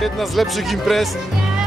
Jedna z lepszych imprez,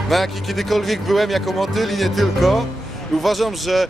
na jakiej kiedykolwiek byłem jako motyl i nie tylko. Uważam, że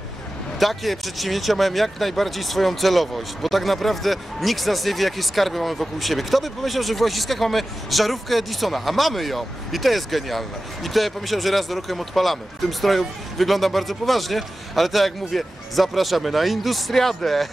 takie przedsięwzięcia mają jak najbardziej swoją celowość, bo tak naprawdę nikt z nas nie wie, jakie skarby mamy wokół siebie. Kto by pomyślał, że w Łaziskach mamy żarówkę Edisona, a mamy ją i to jest genialne. I to ja pomyślał, że raz do roku ją odpalamy. W tym stroju wyglądam bardzo poważnie, ale tak jak mówię, zapraszamy na Industriadę.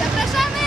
Zapraszamy!